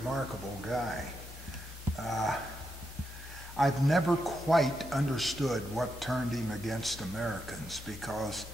remarkable guy. Uh, I've never quite understood what turned him against Americans because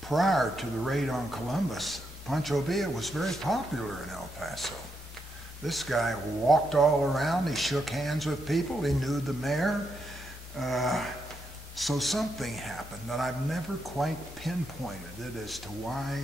prior to the raid on Columbus, Pancho Villa was very popular in El Paso. This guy walked all around, he shook hands with people, he knew the mayor. Uh, so something happened that I've never quite pinpointed it as to why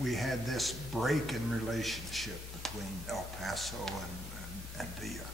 we had this break in relationship between El Paso and, and, and Villa.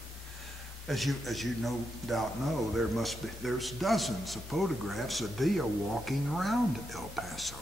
As you, as you no doubt know, there must be, there's dozens of photographs of Villa walking around El Paso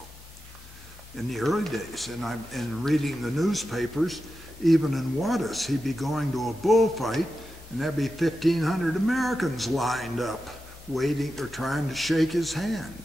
in the early days. And I'm in reading the newspapers, even in Juarez, he'd be going to a bullfight, and there'd be 1,500 Americans lined up, waiting or trying to shake his hand.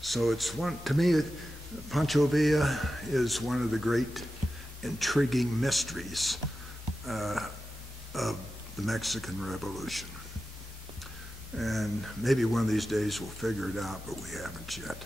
So it's one, to me, Pancho Villa is one of the great intriguing mysteries uh, of the Mexican Revolution. And maybe one of these days we'll figure it out, but we haven't yet.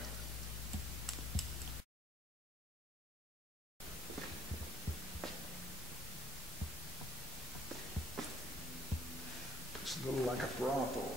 It's a little like a brothel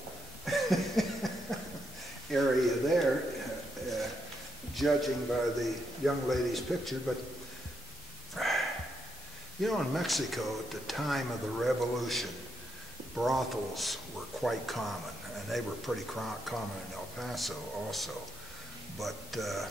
area there, uh, uh, judging by the young lady's picture, but you know, in Mexico at the time of the revolution, brothels were quite common, and they were pretty common in El Paso also. But uh,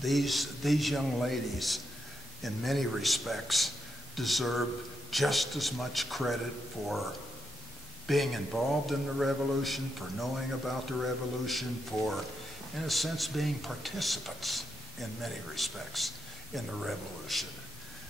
these, these young ladies, in many respects, deserve just as much credit for being involved in the revolution, for knowing about the revolution, for, in a sense, being participants in many respects in the revolution.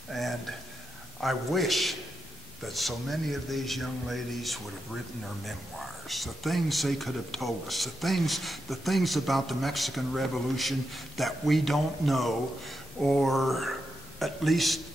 And I wish that so many of these young ladies would have written their memoirs, the things they could have told us, the things, the things about the Mexican Revolution that we don't know, or at least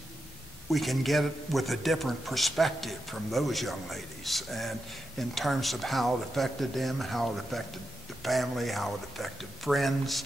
we can get it with a different perspective from those young ladies, and in terms of how it affected them, how it affected the family, how it affected friends,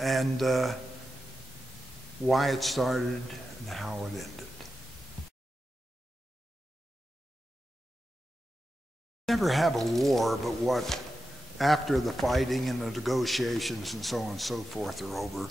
and uh, why it started and how it ended. Never have a war, but what after the fighting and the negotiations and so on and so forth are over,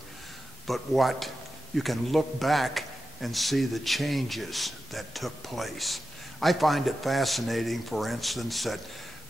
but what you can look back and see the changes that took place. I find it fascinating, for instance, that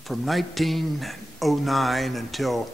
from 1909 until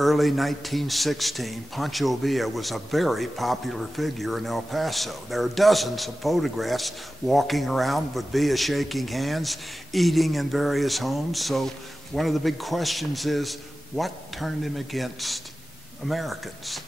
early 1916, Pancho Villa was a very popular figure in El Paso. There are dozens of photographs walking around with Villa shaking hands, eating in various homes. So one of the big questions is, what turned him against Americans?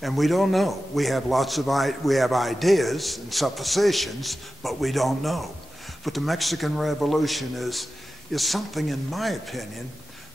And we don't know. We have lots of we have ideas and suppositions, but we don't know. But the Mexican Revolution is is something, in my opinion,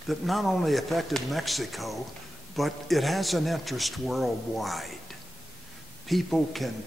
that not only affected Mexico, but it has an interest worldwide. People can,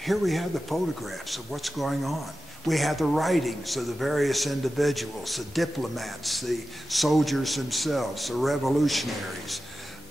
here we have the photographs of what's going on. We have the writings of the various individuals, the diplomats, the soldiers themselves, the revolutionaries.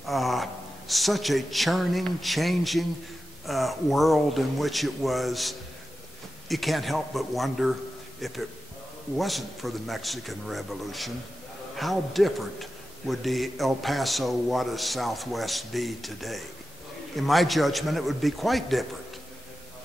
Uh, such a churning, changing uh, world in which it was, you can't help but wonder if it wasn't for the Mexican Revolution, how different would the El Paso Juarez Southwest be today? In my judgment, it would be quite different.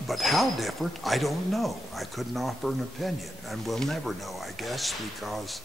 But how different, I don't know. I couldn't offer an opinion, and we'll never know, I guess, because,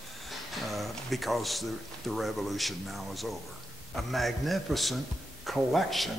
uh, because the, the revolution now is over. A magnificent collection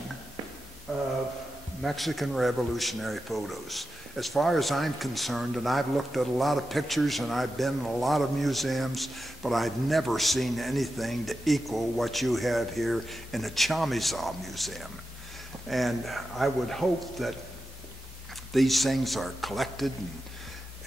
of Mexican revolutionary photos. As far as I'm concerned, and I've looked at a lot of pictures and I've been in a lot of museums, but I've never seen anything to equal what you have here in the Chamizal Museum. And I would hope that these things are collected and,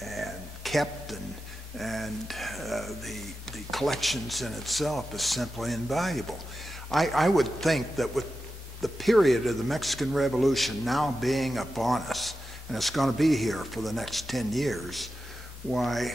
and kept and, and uh, the, the collections in itself is simply invaluable. I, I would think that with the period of the Mexican Revolution now being upon us, and it's going to be here for the next 10 years, why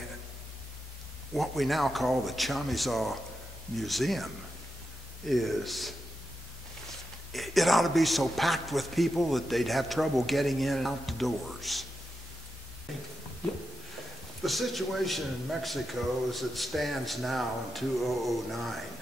what we now call the Chamizal Museum is it it ought to be so packed with people that they'd have trouble getting in and out the doors. The situation in Mexico as it stands now in 2009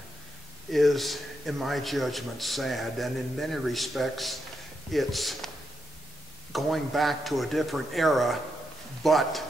is, in my judgment, sad, and in many respects, it's going back to a different era, but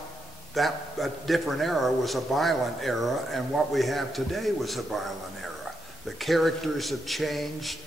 that, that different era was a violent era, and what we have today was a violent era. The characters have changed,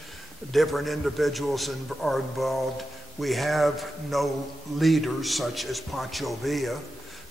different individuals in, are involved. We have no leaders such as Pancho Villa.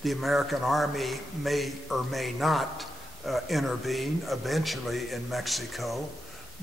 The American Army may or may not uh, intervene eventually in Mexico,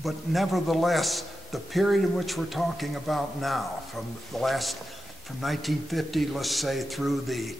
but nevertheless, the period in which we're talking about now, from the last, from 1950, let's say, through the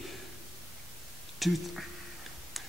two,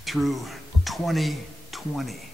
through 2020,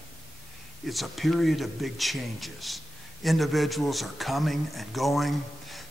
it's a period of big changes. Individuals are coming and going,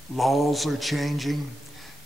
laws are changing,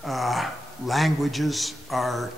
uh, languages are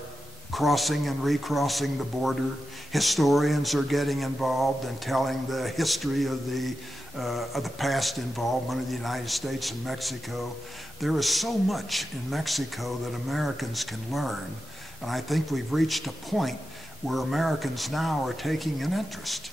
crossing and recrossing the border. Historians are getting involved and telling the history of the, uh, of the past involvement of the United States and Mexico. There is so much in Mexico that Americans can learn, and I think we've reached a point where Americans now are taking an interest.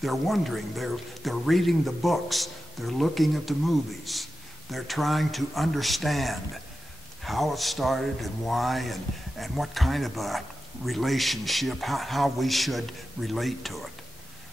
They're wondering, they're, they're reading the books, they're looking at the movies, they're trying to understand how it started and why and, and what kind of a relationship, how, how we should relate to it.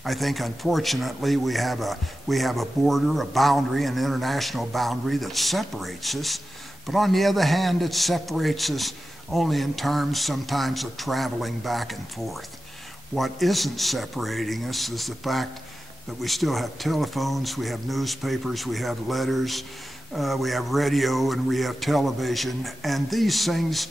I think unfortunately we have a we have a border, a boundary, an international boundary that separates us, but on the other hand it separates us only in terms sometimes of traveling back and forth. What isn't separating us is the fact that we still have telephones, we have newspapers, we have letters, uh, we have radio, and we have television. And these things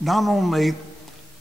not only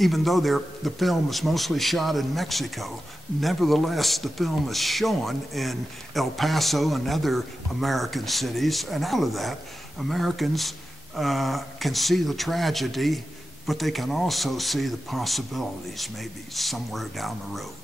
even though the film was mostly shot in Mexico, nevertheless, the film is shown in El Paso and other American cities. And out of that, Americans uh, can see the tragedy, but they can also see the possibilities maybe somewhere down the road.